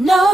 No.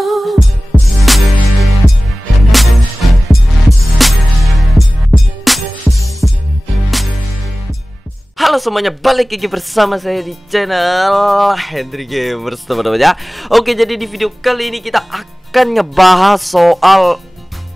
Halo semuanya, balik lagi bersama saya di channel Henry Gamers teman-teman ya. Oke, jadi di video kali ini kita akan ngebahas soal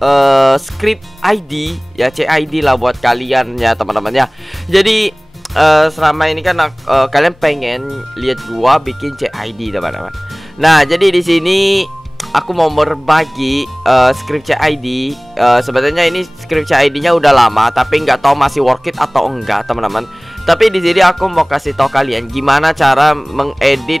uh, script ID Ya, CID lah buat kalian ya teman-teman ya. Jadi uh, selama ini kan uh, kalian pengen lihat gua bikin CID teman-teman Nah, jadi di sini aku mau berbagi uh, script CID uh, Sebenarnya ini script CID-nya udah lama Tapi nggak tahu masih work it atau enggak teman-teman tapi di sini aku mau kasih tahu kalian gimana cara mengedit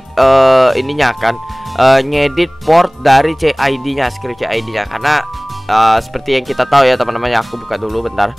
uh, ininya kan uh, ngedit port dari CID-nya, script CID-nya karena uh, seperti yang kita tahu ya teman-teman ya aku buka dulu bentar.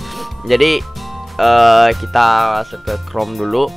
Jadi uh, kita masuk ke Chrome dulu.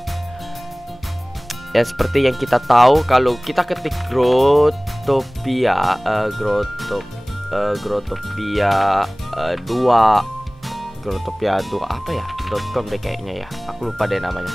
Ya seperti yang kita tahu kalau kita ketik Growtopia uh, Growtop uh, Growtopia uh, 2 Grotopia 2 apa ya .com deh kayaknya ya. Aku lupa deh namanya.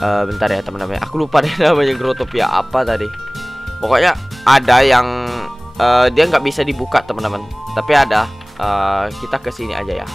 Uh, bentar ya teman-teman. Aku lupa deh namanya Grotopia apa tadi. Pokoknya ada yang uh, dia nggak bisa dibuka teman-teman. Tapi ada uh, kita ke sini aja ya.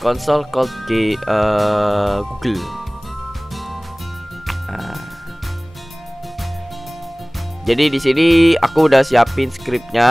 Console code di uh, Google jadi di sini aku udah siapin scriptnya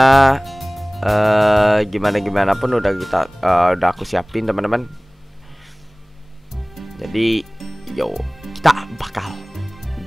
uh, gimana gimana pun udah kita uh, udah aku siapin teman-teman. Jadi yo kita bakal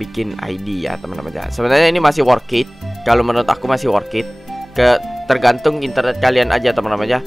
bikin ID ya teman-teman ya. Sebenarnya ini masih work it. Kalau menurut aku masih work it. Ke tergantung internet kalian aja teman-teman ya.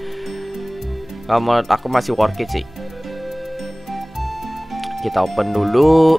Kalau menurut aku masih work it sih. Kita open dulu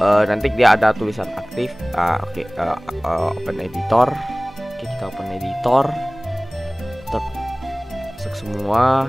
uh, nanti dia ada tulisan aktif. Uh, oke okay, uh, uh, open editor. Okay, kita open editor. Tetap masuk semua.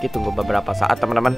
Oke tunggu beberapa saat teman-teman.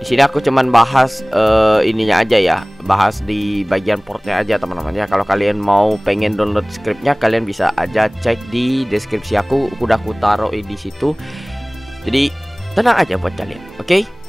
Di sini aku cuman bahas uh, ininya aja ya. Bahas di bagian portnya aja teman-teman ya. Kalau kalian mau pengen download scriptnya kalian bisa aja cek di deskripsi aku. Udah aku taruh di situ. Jadi tenang aja buat kalian oke? okay?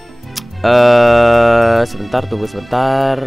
Uh, eh, sebentar tunggu sebentar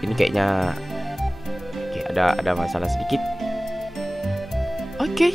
ini kayaknya ada ada masalah sedikit. Oke. Okay.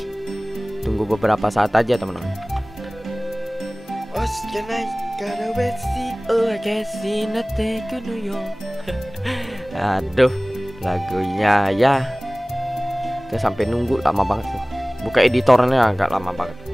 Tunggu beberapa saat aja, teman-teman. Aduh, lagunya ya. Kita sampai nunggu lama banget tuh. Buka editornya agak lama banget.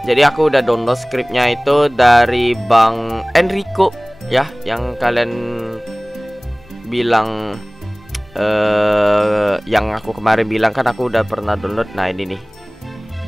Jadi aku udah download scriptnya itu dari Bang Enrico ya, yang kalian bilang uh, yang aku kemarin bilang kan aku udah pernah download. Nah ini nih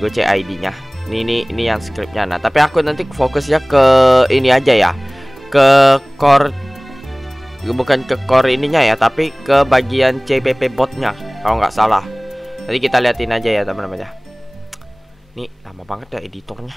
gue cek ID-nya ini ini ini yang scriptnya. Nah tapi aku nanti fokusnya ke ini aja ya. Ke core bukan ke core ininya ya tapi ke bagian CPP botnya kalau nggak salah. Nanti kita liatin aja ya teman-teman ya ini lama banget ya editornya.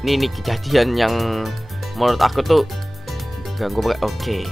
Ini ini kejadian yang menurut aku tuh ganggu oke. Okay.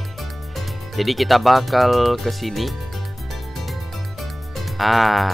jadi kita bakal ke sini. Ah.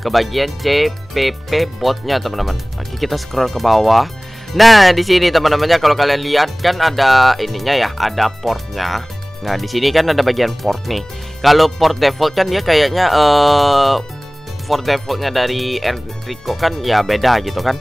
Ke bagian CPP botnya teman-teman. Oke kita scroll ke bawah. Nah di sini teman-temannya kalau kalian lihat kan ada ininya ya ada portnya nah di sini kan ada bagian port nih kalau port default kan dia kayaknya uh, port defaultnya dari Enrico kan ya beda gitu kan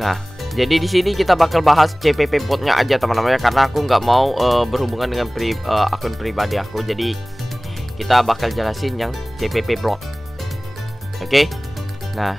nah jadi di sini kita bakal bahas CPP botnya aja teman-teman ya karena aku nggak mau uh, berhubungan dengan pri, uh, akun pribadi aku. Jadi kita bakal jelasin yang CPP bot. Oke. Okay? Nah,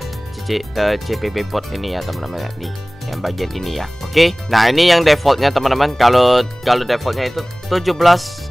CPP bot ini ya teman-teman ya. Nih, yang bagian ini ya. Oke. Okay? Nah, ini yang defaultnya teman-teman. Kalau kalau defaultnya itu 17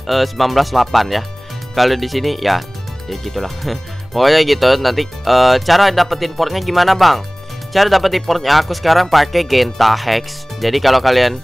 uh, 19 8 ya. Kalau di sini ya ya gitulah. Pokoknya gitu. Nanti uh, cara dapetin portnya gimana, Bang? Cara dapat importnya aku sekarang pakai Genta Hex. Jadi kalau kalian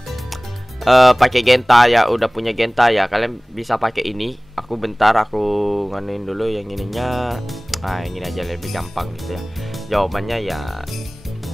uh, pakai Genta ya udah punya Genta ya kalian bisa pakai ini. Aku bentar aku nganuin dulu yang ininya. Ah yang ini aja lebih gampang gitu ya. Jawabannya ya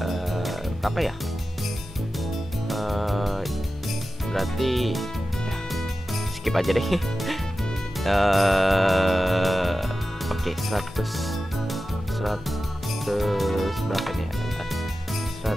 uh, apa ya? Berarti ya, skip aja deh. uh, Oke, okay, 100 100 berapa nih ya? 100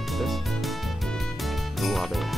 itu apa ya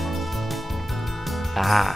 ah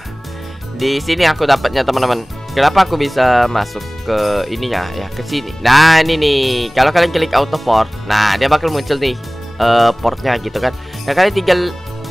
di sini aku dapatnya teman-teman. Kenapa aku bisa masuk ke ininya ya? Ke sini. Nah ini nih. Kalau kalian klik auto port nah dia bakal muncul nih uh, portnya gitu kan. Nah kalian tinggal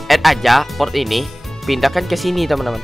add aja port ini pindahkan ke sini teman-teman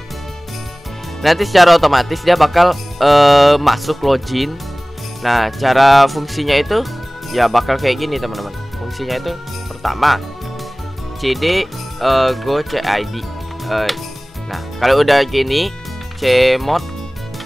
nanti secara otomatis dia bakal uh, masuk login nah cara fungsinya itu ya bakal kayak gini teman-teman fungsinya itu pertama cd uh, go cid uh, Nah, kalau udah gini Cmod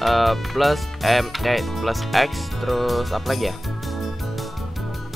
uh, plus m eh, plus x terus apa lagi ya?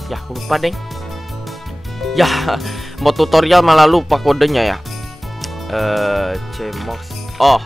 Ya, lupa deh. Ya, mau tutorial malah lupa kodenya ya. Uh, cmox. Oh.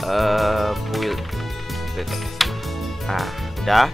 Uh, build. Ah, udah.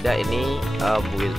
Udah ini uh, build.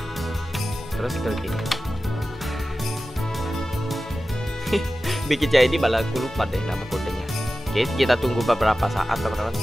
Terus ke gini. bikin ini malah aku lupa deh nama kodenya oke kita tunggu beberapa saat teman-teman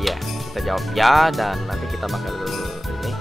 iya kita jawab ya dan nanti kita bakal ini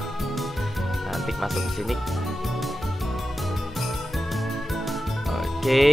nanti masuk ke sini oke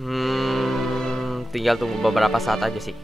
hmm tinggal tunggu beberapa saat aja sih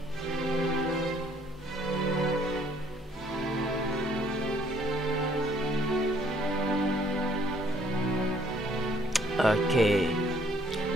Oke.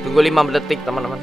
Tunggu 5 detik, teman-teman.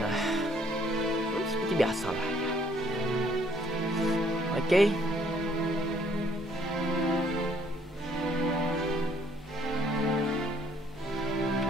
Nah. Seperti biasa lah ya.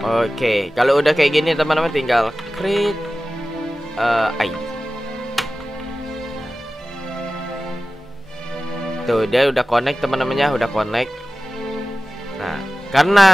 Oke. Kalau udah kayak gini teman-teman tinggal create uh, ID. Tuh, dia udah connect teman-temannya, udah connect. Nah, karena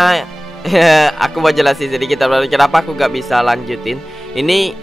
aku mau jelasin jadi kita kenapa aku gak bisa lanjutin. Ini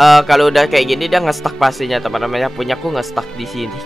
uh, kalau udah kayak gini dia nge-stuck pastinya teman-teman ya. Punya aku nge-stuck di sini.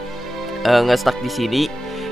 Uh, nge-stuck di sini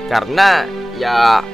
karena ya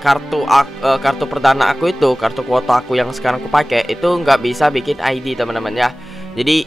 kartu uh, kartu perdana aku itu kartu kuota aku yang sekarang aku pakai itu nggak bisa bikin ID teman-teman ya. Jadi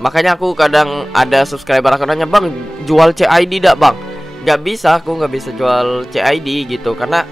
makanya aku kadang ada subscriber aku nanya bang jual CID tidak bang? Nggak bisa aku nggak bisa jual CID gitu karena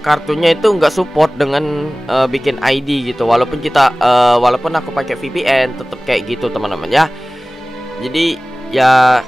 kartunya itu nggak support dengan uh, bikin ID gitu. Walaupun kita uh, walaupun aku pakai VPN tetap kayak gitu teman-teman ya. Jadi ya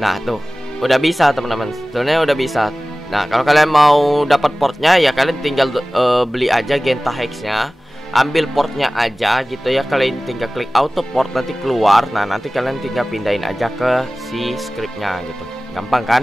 nah tuh udah bisa teman-teman. Sebenarnya udah bisa nah kalau kalian mau dapat portnya ya kalian tinggal uh, beli aja Genta Hexnya. Ambil portnya aja gitu ya kalian tinggal klik auto port nanti keluar. Nah nanti kalian tinggal pindahin aja ke si scriptnya gitu. Gampang kan?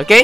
Oke? Okay?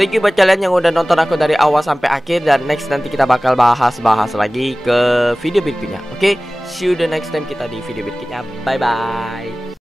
Thank you buat kalian yang udah nonton aku dari awal sampai akhir Dan next nanti kita bakal bahas-bahas lagi ke video berikutnya. Oke, okay? see you the next time kita di video berikutnya. Bye-bye